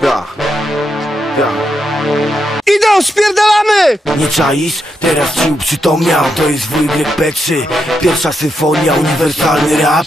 Ja, ja. Idą, spierdalamy! Nie czaisz? Teraz ci uprzytomniał To jest WY Petrzy. Pierwsza symfonia, uniwersalny rap.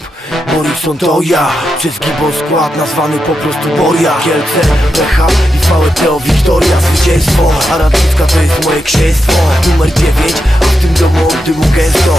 Morrison to ja. Przez Gibbon skład nazwany po prostu Boria. Kielce, Becha i VTO Wiktoria Zwycięstwo, a to jest moje księstwo. Numer 9, a w tym domu dymu gęsto.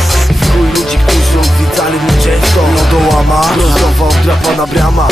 Chuj ludzi, którzy odwiedzali mnie często. Lodołama, rozowa odrapana brama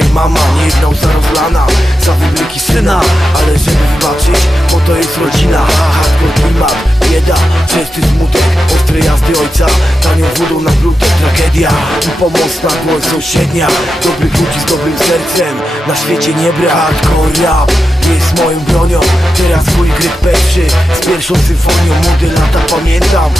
i mama Nie jedna łza rozlana za wybryki syna Ale żeby wybaczyć, bo to jest rodzina. Hardcore klimat, bieda, częsty smutek. Ostre jazdy ojca, tanią wodą na brudek Tragedia i pomocna dłoń sąsiednia. Dobrych ludzi z dobrym sercem, na świecie nie brak. Hardcore rap jest moją bronią. Teraz wuj gryk pierwszy z pierwszą symfonią. Młode lata pamiętam,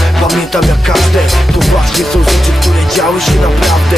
pamiętam jak każde. To właśnie są rzeczy, które działy się naprawdę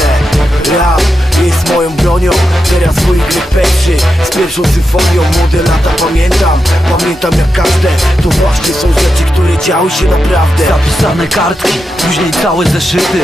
pierwszą symfonią Młode lata pamiętam, pamiętam jak każde To właśnie są rzeczy, które działy się naprawdę. Zapisane kartki, później całe zeszyty.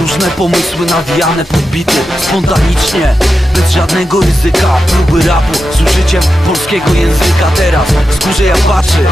Różne pomysły nawijane pod bity Spontanicznie, bez żadnego ryzyka Próby rapu z użyciem polskiego języka. Teraz z górze ja patrzę,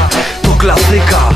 to klasyka.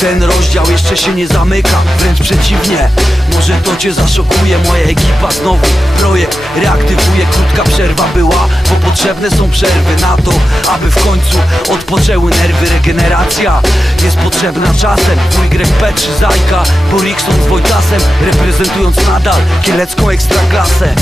Ten rozdział jeszcze się nie zamyka Wręcz przeciwnie, może to cię zaszokuje Moja ekipa znowu projekt reaktywuje. Krótka przerwa była, bo potrzebne są przerwy na to Aby w końcu odpoczęły nerwy. Regeneracja jest potrzebna czasem. Greg Petrzy, Zajka, Borikson z Wojtasem Reprezentując nadal kielecką ekstraklasę.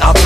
RAP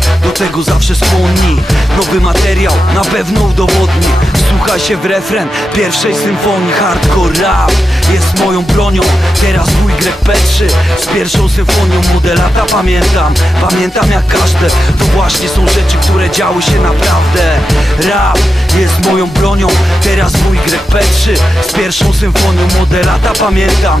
do tego zawsze skłonni. Nowy materiał na pewno udowodni. Słuchaj się w refren pierwszej symfonii Hardcore rap. Jest moją bronią. Teraz mój Greg Petrzy z pierwszą symfonią Młode lata pamiętam. Pamiętam jak każde To właśnie są rzeczy, które działy się naprawdę. Rap jest moją bronią. Teraz mój Greg Petrzy z pierwszą symfonią Młode lata pamiętam.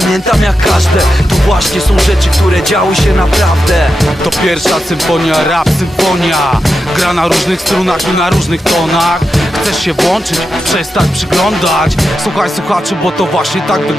Pamiętam jak każde To właśnie są rzeczy, które działy się naprawdę. To pierwsza symfonia, rap symfonia. Gra na różnych strunach i na różnych tonach. Chcesz się włączyć, przestać przyglądać. Słuchaj słuchaczu, bo to właśnie tak wygląda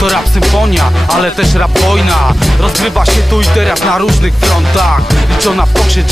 To rap symfonia, ale też rap wojna. Rozgrywa się tu i teraz na różnych frontach. Liczona w koksie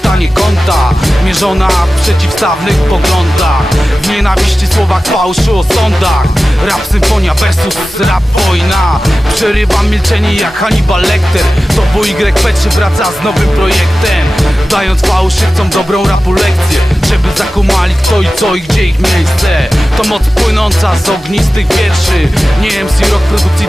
stanie konta. Mierzona w przeciwstawnych poglądach. W nienawiści słowach fałszu o sądach Rap symfonia versus rap wojna. Przerywam milczenie jak Hannibal Lecter. To Y Petrzy wraca z nowym projektem. Dając fałszywcom dobrą rapu lekcję. Żeby zakumali kto i co i gdzie ich miejsce. To moc płynąca z ognistych wierszy. Nie MC Rock produkcji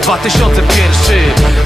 2001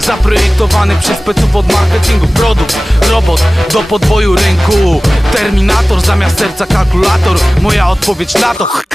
Zaprojektowany przez speców od marketingu produkt. Robot do podwoju rynku. Terminator zamiast serca kalkulator. Moja odpowiedź na to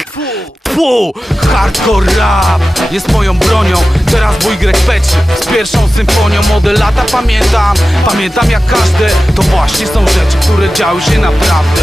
Hardcore rap jest moją bronią. Teraz mój Greg Petrzy z pierwszą symfonią. Młode lata pamiętam, pamiętam jak każde To właśnie są rzeczy, które działy się naprawdę.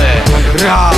Rap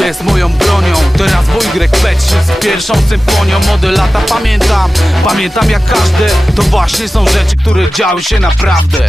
jest moją bronią. Teraz Greg Petrzy z pierwszą symfonią. Młode lata pamiętam, pamiętam jak każde To właśnie są rzeczy, które działy się naprawdę